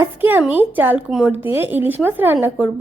আজকে আমি চাল কুমড় দিয়ে ইলিশ মাছ রান্না করব।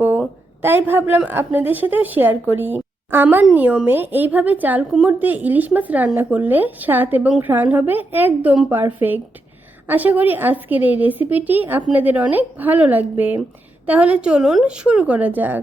তাই ভাবলাম আপনাদের সাথেও শেয়ার করি। আমার নিয়মে এইভাবে চাল কুমড় দিয়ে ইলিশ মাছ রান্না করলে স্বাদ এবং ঘ্রাণ হবে একদম পারফেক্ট আশা করি আজকের এই রেসিপিটি আপনাদের অনেক ভালো লাগবে। তাহলে চলুন শুরু করা যাক।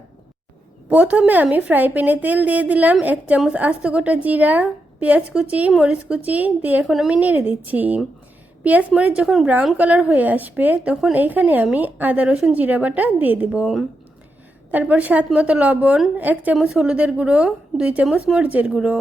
প্রথমে আমি ফ্রাই প্যানে তেল দিয়ে দিলাম এক চামচ আস্ত গোটা জিরা, পেঁয়াজ কুচি, মরিচ কুচি দিয়ে এখন আমি নেড়ে দিচ্ছি। পেঁয়াজ মরিচ যখন ব্রাউন কালার হয়ে আসবে, তখন এইখানে আমি আদা, রসুন, জিরা বাটা দিয়ে দিব। তারপর স্বাদ মতো লবণ, এক চামচ হলুদের গুঁড়ো, দুই চামচ মরিচের গুঁড়ো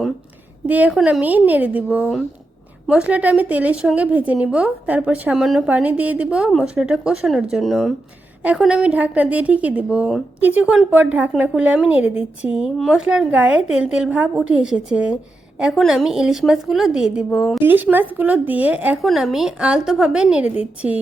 দিয়ে এখন আমি নেড়ে দিব। মশলাটা আমি তেলের সঙ্গে ভেজে নিব, তারপর সামান্য পানি দিয়ে দিব মশলাটা কষানোর জন্য। এখন আমি ঢাকনা দিয়ে ঢেকে দিব। কিছুক্ষণ পর ঢাকনা খুলে আমি নেড়ে দিচ্ছি। মশলার গায়ে তেল তেল ভাব উঠে এসেছে। এখন আমি ইলিশ মাছগুলো দিয়ে দিব। ইলিশ মাছগুলো দিয়ে এখন আমি আলতোভাবে নেড়ে দিচ্ছি।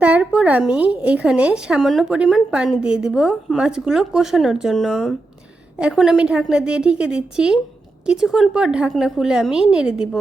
তারপর আমি এখানে সামান্য পরিমাণ পানি দিয়ে দিব মাছগুলো কষানোর জন্য। এখন আমি ঢাকনা দিয়ে ঢেকে দিচ্ছি। কিছুক্ষণ পর ঢাকনা খুলে আমি নেড়ে দিব।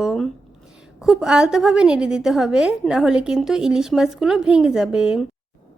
খুব আলতোভাবে নেড়ে দিতে হবে, না হলে কিন্তু ইলিশ মাছগুলো ভেঙে যাবে।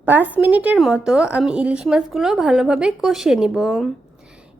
পাঁচ মিনিটের মতো আমি ইলিশ মাছগুলো ভালোভাবে কষিয়ে নিব।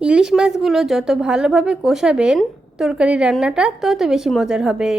ইলিশ মাছগুলো যত ভালোভাবে কষাবেন তরকারি রান্নাটা তত বেশি মজার হবে।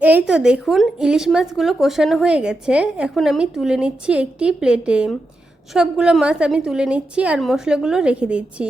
এই তো দেখুন, ইলিশ মাছগুলো কষানো হয়ে গেছে। এখন আমি তুলে নিচ্ছি একটি প্লেটে। সবগুলো মাছ আমি তুলে নিচ্ছি আর মশলাগুলো রেখে দিচ্ছি।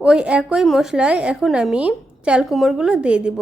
ওই একই মশলায় এখন আমি চাল কুমড়গুলো দিয়ে দিব।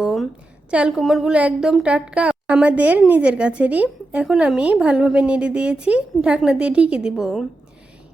চাল কুমড়গুলো একদম টাটকা। আমাদের নিজের কাছেরই এখন আমি ভালোভাবে নেড়ে দিয়েছি, ঢাকনা দিয়ে ঢেকে দিব।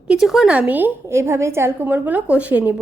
কিছুক্ষণ আমি এইভাবে চাল কুমড়গুলো কষিয়ে নিব।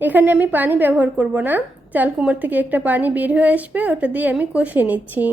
এখানে আমি পানি ব্যবহার করব না। চাল থেকে একটা পানি বের হয়ে আসবে, ওটা দিয়ে আমি কষিয়ে নিচ্ছি।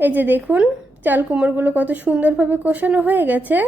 এই যে দেখুন চাল কুমড়গুলো কত সুন্দরভাবে কষানো হয়ে গেছে।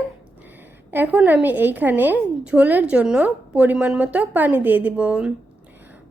এখন আমি এইখানে ঝোলের জন্য পরিমাণ মতো পানি দিয়ে দিব।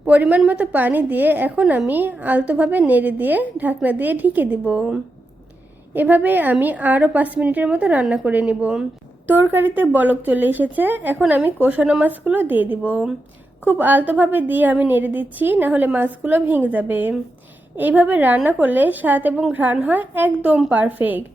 পরিমাণ মতো পানি দিয়ে এখন আমি আলতোভাবে নেড়ে দিয়ে ঢাকনা দিয়ে ঢেকে দিব। এভাবে আমি আরও পাঁচ মিনিটের মতো রান্না করে নিব। তরকারিতে বলক চলে এসেছে, এখন আমি কষানো মাছগুলো দিয়ে দিব। খুব আলতোভাবে দিয়ে আমি নেড়ে দিচ্ছি না হলে মাছগুলো ভেঙে যাবে। এইভাবে রান্না করলে স্বাদ এবং ঘ্রাণ হয় একদম পারফেক্ট।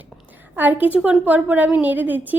আর কিছুক্ষণ পর পর আমি নেড়ে দিচ্ছি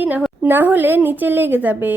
না হলে নিচে লেগে যাবে।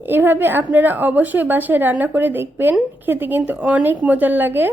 এভাবে আপনারা অবশ্যই বাসায় রান্না করে দেখবেন, খেতে কিন্তু অনেক মজার লাগে।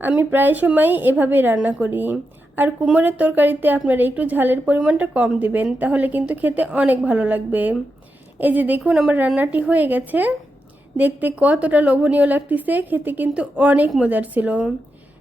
আমি প্রায় সময় এভাবেই রান্না করি। আর কুমোরের তরকারিতে আপনারা একটু ঝালের পরিমাণটা কম দিবেন, তাহলে কিন্তু খেতে অনেক ভালো লাগবে। এই যে দেখুন আমার রান্নাটি হয়ে গেছে। দেখতে কতটা লোভনীয় লাগতেছে, খেতে কিন্তু অনেক মজার ছিল।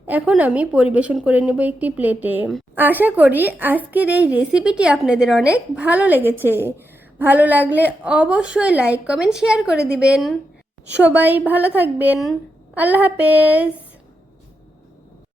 এখন আমি পরিবেশন করে নেব একটি প্লেটে। আশা করি আজকের এই রেসিপিটি আপনাদের অনেক ভালো লেগেছে। ভালো লাগলে অবশ্যই লাইক, কমেন্ট, শেয়ার করে দিবেন। সবাই ভালো থাকবেন। আল্লাহ হাফেজ।